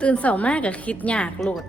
ตื่นเสามากก็คิดยากโหลด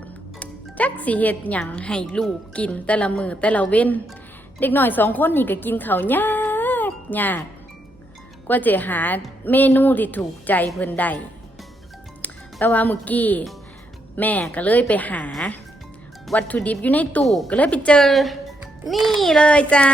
จักสิเฮ็ดหยังให้ลูกกินแต่ละมือแต่ละเว้น เด็กหน่อยสองคนนี่ก็กินเขายากยากกว่าจะหาเมนูที่ถูกใจเพิ่นได้แต่ว่าเมื่อกี้แม่ก็เลยไปหา วัตถุดิบอยู่ในตู้ก็เลยไปเจอ นี่เลยจ้า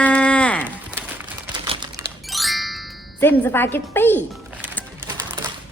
เส้นสปาเกตตี้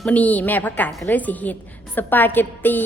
มื้อนี้แม่พักกาดก็เลยสิเฮ็ดสปาเกตตี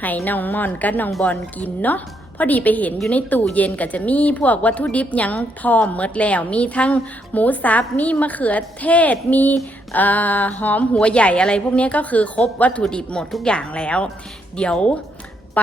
ให้น้องม่อนกับน้องบอลกินเนาะพอดีไปเห็นอยู่ในตู้เย็นก็จะมีพวกวัตถุดิบยังพร้อมหมดแล้ว มีทั้งหมูสับมีมะเขือเทศ มีหอมหัวใหญ่อะไร พวกนี้ก็คือครบวัตถุดิบหมดทุกอย่างแล้ว เดี๋ยวไป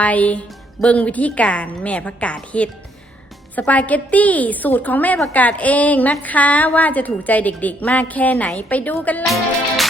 เบิ่งวิธีการแม่พักกาดเฮ็ดสปาเกตตี้สูตรของแม่ประกาศเองนะคะ ว่าจะถูกใจเด็กๆมากแค่ไหนไปดูกันเลย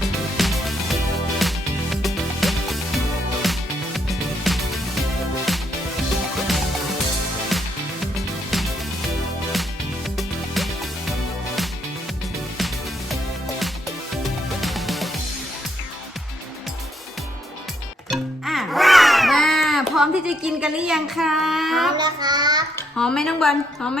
อมที่จะกินกันหรือยังคะพร้อมแล้วครับหอมไหมน้องบอลหอมไหม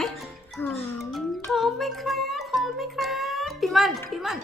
หอมหอมไหมครับหอมไหมครับพี่มันพี่มัน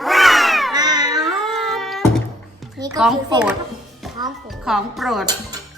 อ้าวนี่ก็ของคือโปรดของโปรดของโปรด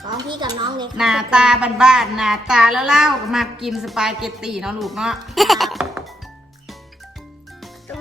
ของพี่กับน้องเลยหน้าตาบ้านๆหน้าตาแล้วเล่าๆมากินสปาเกตตีเนาะลูกเนาะ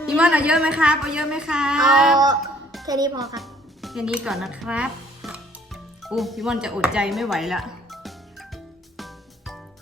พี่มันเอาเยอะไหมครับเอาเยอะไหมครัเอาบแค่นี้พอครับแค่นี้ก่อนนะครับ อู้พี่มันจะอดใจไม่ไหวละ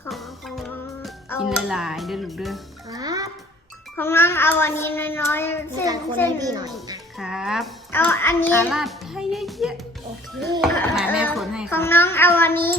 ของของน้องเอากินหลายๆเด้อลูกเด้อครับของน้องเอาอันนี้น้อยๆเส้นเส้นพี่หน่อยครับเอาอันนี้อาราดให้เยอะ โอเคหาแม่คนให้ครับ ของน้องเอาอันนี้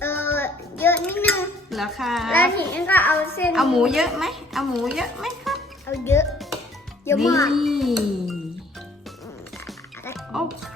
เออเยอะนิดนึงๆแล้วครัแล้วบทีนี้ก็เอาเส้นเอาหมูเยอะไหมเอาหมูเยอะไหมครับเอาเยอะเยอะมากนี่โอ เค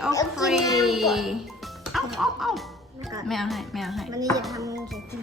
โอเคเอาเอาเอาแล้วก็ไม่เอาให้ไม่เอาให้วันนี้จะทำเค้กกิน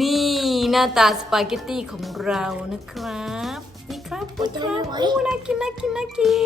นี่หน้าตาสปาเกตตี้ของเรานะครับ นี่ครับนี่ครับโอ้น่ากินน่ากินน่ากิ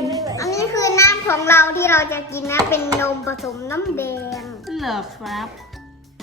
นอันนี้คือน้ำของเราที่เราจะกินนะเป็นนมผสมน้ำแดงเหรอครับ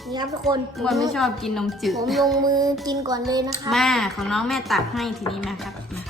นี่ครับทุกคนว่าไม่ชอบกินนมจืดผมลงมือกินก่อนเลยนะคะมาของน้องแม่ตักให้ทีนี้มาครับมา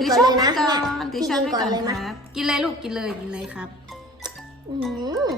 กินถือก่อนช้อเลนยไปนะก่อแม่นถือพี่ช้อนกินไปก่อก่อนนเลยคนะรับ กินเลยลูกกินเลยกินเลยครับอืม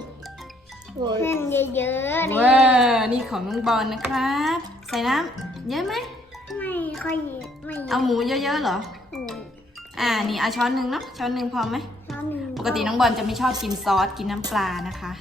เส้นเยอะๆนี่ว้านี่ของน้องบอลนะครับ ใส่น้ำเยอะไหม ไม่ค่อยเยอะไม่เยเอาอะหมูเยอะๆเหรอหมูอ่า นี่เอาช้อนหนึ่งเนาะ ช้อนหนึ่งพอไหม ช้อนหนึ่งปกติน้องบอลจะไม่ชอบกินซอส กินน้ำปลานะคะ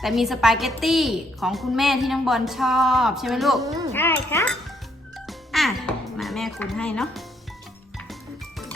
แต่มีสปาเกตตี้ของคุณแม่ที่น้องบอลชอบใช่ไหมลูก อืมใช่ครับ อะ มาแม่คุณให้เนาะ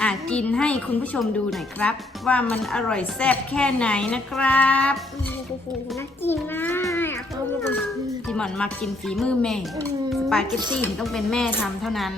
อะกินให้คุณผู้ชมดูหน่อยครับ ว่ามันอร่อยแซ่บแค่ไหนนะครับอืมโอ้โหน่ากินมากอยากลองดูจิ้มพี่หมอนมักกินฝีมือแม่ อืมสปาเกตตี้นี่ต้องเป็นแม่ทำเท่านั้น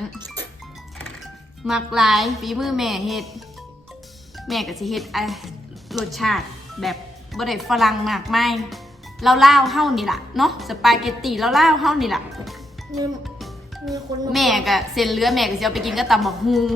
มักหลายฝีมือแม่เฮ็ด แม่ก็สิเฮ็ดอะรสชาติแบบบ่ได้ฝรั่งมากมายเล่าวๆเฮานี่ล่ะเนาะสปาเกตตี้เล่าวๆเฮานี่ล่ะ มีมีคนแม่ก็เส้นเหลือแม่ก็จะเอาไปกินก็ตำบักฮุง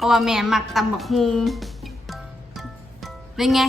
เพราะว่าแม่มักตำบักฮุงเป็นไง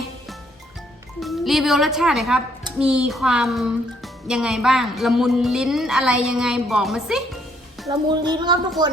รีวิวรสชาติหน่อยครับ มีความยังไงบ้าง ละมุนลิ้นอะไรยังไงบอกมาสิ ละมุนลิ้นครับทุกคน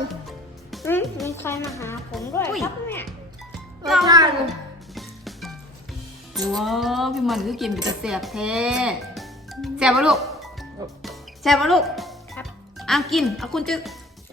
อืมมีใครมาหาผมด้วยอุ้ยครับเนี่ยเรารสชาติว้าวพี่มันก็กินเป็นตะเสียบแท้แซ่บปะลูกแซ่บปะลูกครับอะกินเอาคุณจะ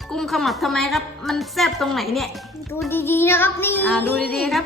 กุมขมับทำไมครับ มันแซ่บตรงไหนเนี่ยดูดีๆนะครับนี่อ่าดูดีๆครับ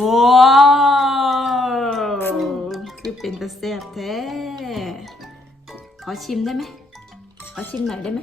ว้าวคือเป็นตะแซ่บแท้ขอชิมได้ไหมขอชิมหน่อยได้ไหม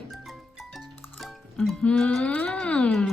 อือหือ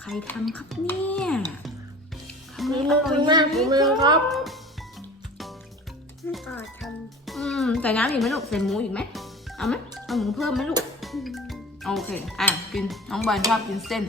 ใครทำครับเนี่ยทำไมมีอมือร่อคุยณแม่ย่างมีนี้มือครับจ๊ะอ่าทอืมใส่น้ำอีกไหมลูกใส่หมูอีกไหม เอาไหมเอาหมูเพิ่มไหมลูกำโอเค อะ กิน น้องบอลชอบกินเส้น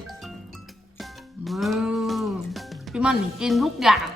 ว้าวพี่ม่อนนี่กินทุกอย่าง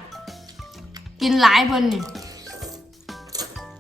กินหลายเพิ่นนี่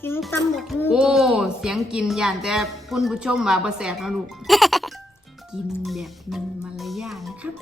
กินตำหมกมูโอ้ เสียงกินอย่างแต่คุณผู้ชมว่าบ่แสบนะลูก กินแบบมีมารยาทนะครับ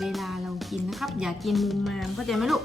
เวลาเรากินนะครับ อย่ากินมุมมามเข้าใจไหมลูก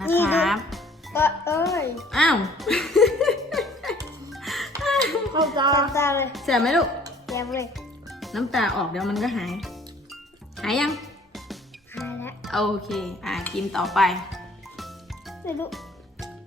นะครับ ก็เอ้ย อ้าวเข้าตาตาเลยแสบไหมลูกแย่เลย น้ำตาออกเดี๋ยวมันก็หาย หายยัง หายแล้ว โอเค อะกินต่อไปไม่รู้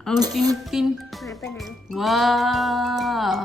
เอากินกินหายไปไหน ว้าว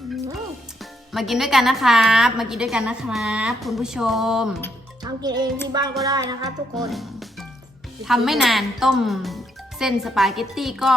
อืมมากินด้วยกันนะครับ มากินด้วยกันนะครับ คุณผู้ชมทำกินเองที่บ้านก็ได้นะครับทุกคนทำไม่นานต้มเส้นสปาเกตตี้ก็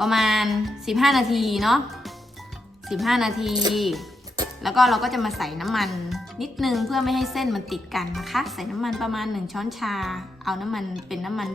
ประมาณ 15 นาทีเนาะ 15 นาที แล้วก็เราก็จะมาใส่น้ำมันนิดนึงเพื่อไม่ให้เส้นมันติดกันนะคะ ใส่น้ำมันประมาณ 1 ช้อนชา เอาน้ำมันเป็นน้ำมัน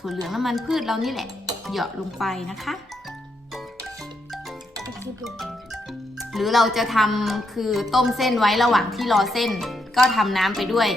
ถั่วเหลืองน้ำมันพืชเรานี่แหละเหยาะลงไปนะคะ หรือเราจะทำคือต้มเส้นไว้ระหว่างที่รอเส้น ก็ทำน้ำไปด้วย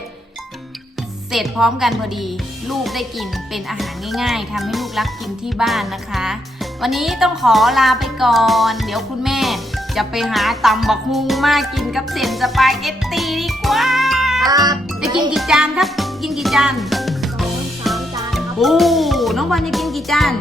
เสร็จพร้อมกันพอดี ลูกได้กินเป็นอาหารง่าย ๆทำให้ลูกรักกินที่บ้านนะคะ วันนี้ต้องขอลาไปก่อน เดี๋ยวคุณแม่ จะไปหาตำบักฮุงมากินกับเสียนสปาเกตตีดีกว่าจะกินกี่จานครับ กินกี่จานสองสามจานครับโอ้น้องบอลจะกินกี่จาน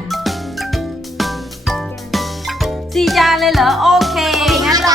สี่จานเลยเหรอ โอเค งั้นเรา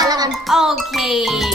โอเค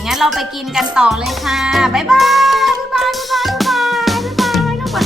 งั้นเราไปกินกันต่อเลยค่ะบายบายบ๊ายบายบ๊ายบายบ๊ายบายบ๊ายบายน้องบอล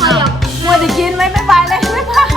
มัวจะกินไหมบ๊ายบายเลยบ๊ายบาย